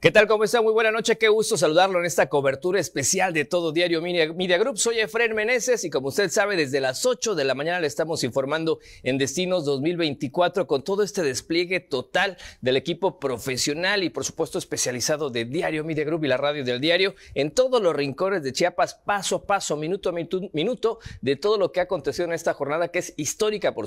¿Qué tal? ¿Cómo está? Muy buena noche. Qué gusto saludarlo en esta cobertura especial de Todo Diario Media, Group. Soy Efraín Meneses y como usted sabe, desde las 8 de la mañana le estamos informando en Destinos 2024 con todo este despliegue total del equipo profesional y por supuesto especializado de Diario Media Group y la radio del diario en todos los rincones de Chiapas, paso a paso, minuto a minuto, de todo lo que ha acontecido en esta jornada que es histórica, por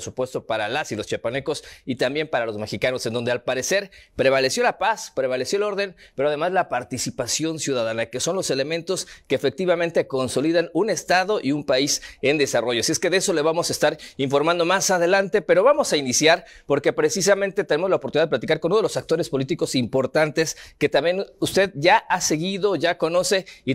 supuesto, para las y los chiapanecos y también para los mexicanos, en donde al parecer prevaleció la paz, prevaleció el orden pero además la participación ciudadana, que son los elementos que efectivamente consolidan un Estado y un país en desarrollo. Así es que de eso le vamos a estar informando más adelante, pero vamos a iniciar porque precisamente tenemos la oportunidad de platicar con uno de los actores políticos importantes que también usted ya ha seguido, ya conoce y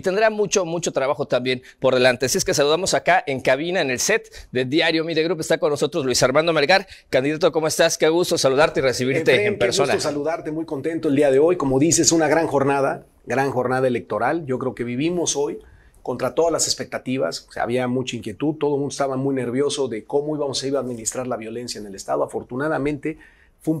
tendrá mucho, mucho trabajo también por delante. Así es que saludamos acá en cabina, en el set de Diario Media Group. Está con nosotros Luis Armando Melgar. Candidato, ¿cómo estás? Qué gusto saludarte y recibirte en persona. Qué gusto saludarte, muy contento el día de hoy. Como dices, una gran jornada, gran jornada electoral. Yo creo que vivimos hoy contra todas las expectativas. había mucha inquietud, todo el mundo estaba muy nervioso de cómo íbamos a a administrar la violencia en el Estado. Afortunadamente fue un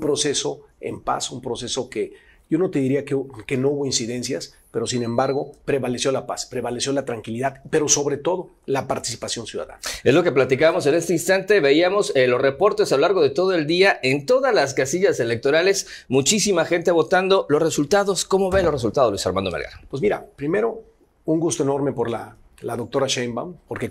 proceso en paz, un proceso que yo no te diría que, no hubo incidencias, pero sin embargo prevaleció la paz, prevaleció la tranquilidad, pero sobre todo la participación ciudadana. Es lo que platicábamos en este instante, veíamos eh, los reportes a lo largo de todo el día en todas las casillas electorales, muchísima gente votando. Los resultados, ¿cómo ven los resultados, Luis Armando Melgar? Pues mira, primero, un gusto enorme por la, la doctora Sheinbaum, porque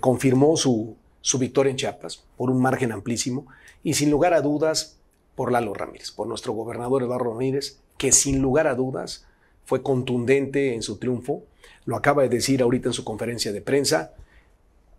confirmó su, su victoria en Chiapas por un margen amplísimo y sin lugar a dudas por Lalo Ramírez, por nuestro gobernador Eduardo Ramírez, que sin lugar a dudas fue contundente en su triunfo, lo acaba de decir ahorita en su conferencia de prensa,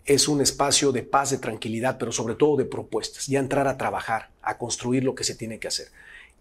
es un espacio de paz, de tranquilidad, pero sobre todo de propuestas, ya entrar a trabajar, a construir lo que se tiene que hacer.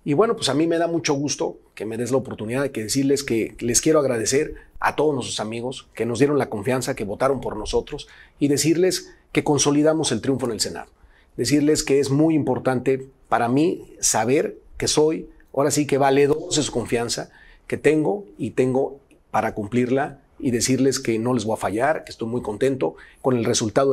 Y bueno, pues a mí me da mucho gusto que me des la oportunidad de que decirles que les quiero agradecer a todos nuestros amigos que nos dieron la confianza, que votaron por nosotros y decirles que consolidamos el triunfo en el Senado. Decirles que es muy importante para mí saber que soy ahora sí que vale dos su confianza que tengo y tengo para cumplirla y decirles que no les voy a fallar, que estoy muy contento con el resultado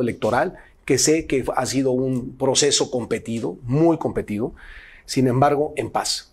electoral, que sé que ha sido un proceso competido, muy competido, sin embargo, en paz.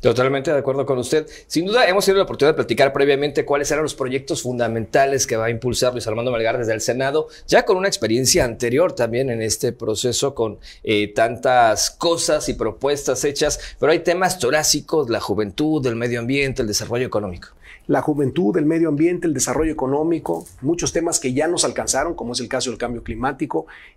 Totalmente de acuerdo con usted. Sin duda, hemos tenido la oportunidad de platicar previamente cuáles eran los proyectos fundamentales que va a impulsar Luis Armando Melgar desde el Senado, ya con una experiencia anterior también en este proceso, con eh, tantas cosas y propuestas hechas, pero hay temas torásicos, la juventud, el medio ambiente, el desarrollo económico. La juventud, el medio ambiente, el desarrollo económico, muchos temas que ya nos alcanzaron, como es el caso del cambio climático.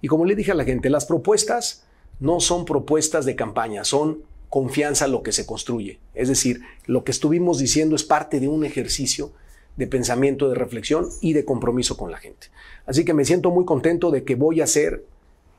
Y como le dije a la gente, las propuestas no son propuestas de campaña, son confianza lo que se construye. Es decir, lo que estuvimos diciendo es parte de un ejercicio de pensamiento, de reflexión y de compromiso con la gente. Así que me siento muy contento de que voy a ser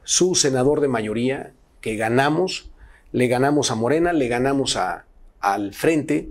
su senador de mayoría, que ganamos, le ganamos a Morena, le ganamos a, al Frente,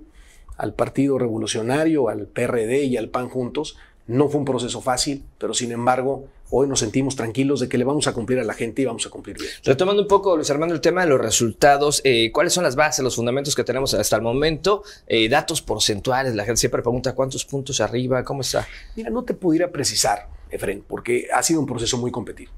al Partido Revolucionario, al PRD y al PAN juntos. No fue un proceso fácil, pero sin embargo hoy nos sentimos tranquilos de que le vamos a cumplir a la gente y vamos a cumplir bien. Retomando un poco, Luis Armando, el tema de los resultados, eh, ¿cuáles son las bases, los fundamentos que tenemos hasta el momento? Eh, datos porcentuales, la gente siempre pregunta cuántos puntos arriba, ¿cómo está? Mira, no te pudiera precisar, Efren, porque ha sido un proceso muy competido.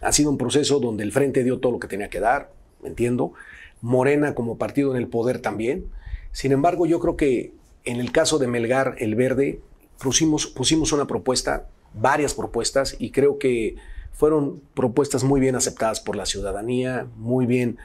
Ha sido un proceso donde el Frente dio todo lo que tenía que dar, me entiendo. Morena como partido en el poder también. Sin embargo, yo creo que en el caso de Melgar, el Verde, pusimos, pusimos una propuesta varias propuestas y creo que fueron propuestas muy bien aceptadas por la ciudadanía, muy bien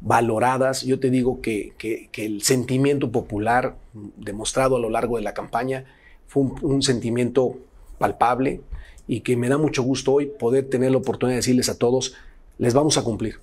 valoradas. Yo te digo que, el sentimiento popular demostrado a lo largo de la campaña fue un, sentimiento palpable y que me da mucho gusto hoy poder tener la oportunidad de decirles a todos, les vamos a cumplir.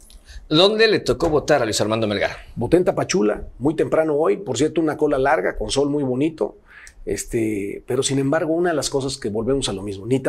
¿Dónde le tocó votar a Luis Armando Melgar? Voté en Tapachula, muy temprano hoy, por cierto, una cola larga, con sol muy bonito. Este, pero sin embargo, una de las cosas que volvemos a lo mismo, ni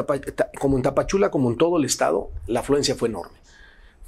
como en Tapachula, como en todo el estado, la afluencia fue enorme.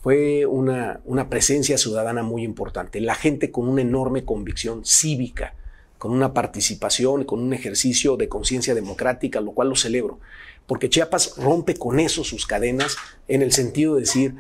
Fue una, una presencia ciudadana muy importante. La gente con una enorme convicción cívica, con una participación, con un ejercicio de conciencia democrática, lo cual lo celebro. Porque Chiapas rompe con eso sus cadenas en el sentido de decir,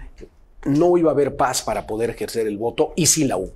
no iba a haber paz para poder ejercer el voto y sí la hubo.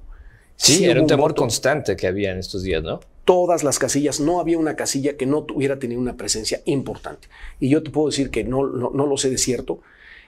Sí, era un temor constante que había en estos días, ¿no? Todas las casillas, no había una casilla que no hubiera tenido una presencia importante. Y yo te puedo decir que no, no, lo sé de cierto,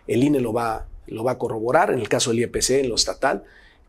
el INE lo va, lo va a corroborar, en el caso del IEPC, en lo estatal,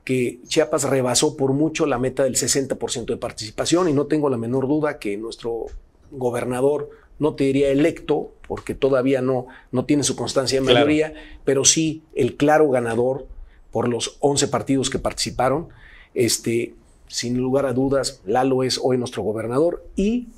que Chiapas rebasó por mucho la meta del 60% de participación y no tengo la menor duda que nuestro gobernador, no te diría electo, porque todavía no, no tiene su constancia de mayoría, pero sí el claro ganador por los 11 partidos que participaron. Este, sin lugar a dudas, Lalo es hoy nuestro gobernador y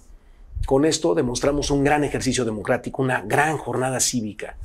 con esto demostramos un gran ejercicio democrático, una gran jornada cívica.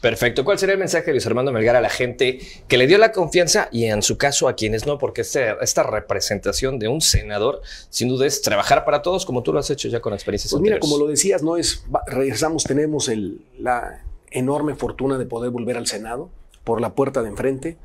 Perfecto. ¿Cuál sería el mensaje de Luis Armando Melgar a la gente que le dio la confianza y en su caso a quienes no? Porque este, esta representación de un senador, sin duda, es trabajar para todos como tú lo has hecho ya con experiencias pues Mira, como lo decías, no es, regresamos, tenemos el, la enorme fortuna de poder volver al Senado por la puerta de enfrente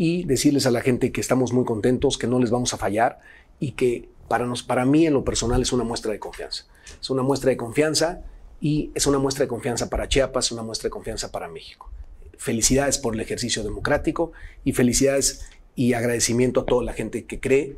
y decirles a la gente que estamos muy contentos, que no les vamos a fallar y que para, nos, para mí en lo personal es una muestra de confianza. Es una muestra de confianza y es una muestra de confianza para Chiapas, una muestra de confianza para México. Felicidades por el ejercicio democrático y felicidades y agradecimiento a toda la gente que cree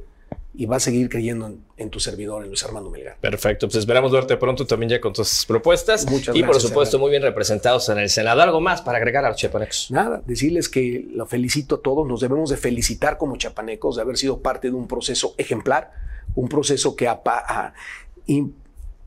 y va a seguir creyendo en, tu servidor, en Luis Armando Melgar. Perfecto, pues esperamos verte pronto también ya con tus propuestas. Muchas y por supuesto muy bien representados en el Senado. ¿Algo más para agregar a los chapanecos? Nada, decirles que lo felicito a todos, nos debemos de felicitar como chapanecos de haber sido parte de un proceso ejemplar, un proceso que a,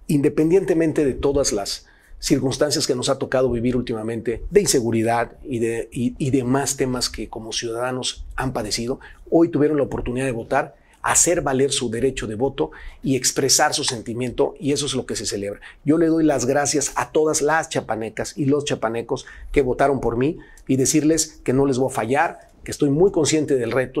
independientemente de todas las circunstancias que nos ha tocado vivir últimamente, de inseguridad y de, y demás temas que como ciudadanos han padecido, hoy tuvieron la oportunidad de votar hacer valer su derecho de voto y expresar su sentimiento y eso es lo que se celebra. Yo le doy las gracias a todas las chapanecas y los chapanecos que votaron por mí y decirles que no les voy a fallar, que estoy muy consciente del reto,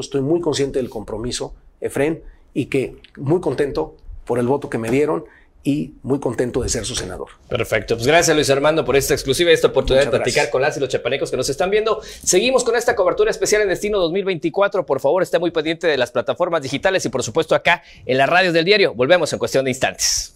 estoy muy consciente del compromiso, Efren, y que muy contento por el voto que me dieron y muy contento de ser su senador. Perfecto. Pues gracias Luis Armando por esta exclusiva y esta oportunidad de platicar con las y los chapanecos que nos están viendo. Seguimos con esta cobertura especial en Destino 2024. Por favor, esté muy pendiente de las plataformas digitales y por supuesto acá en la radio del diario. Volvemos en cuestión de instantes.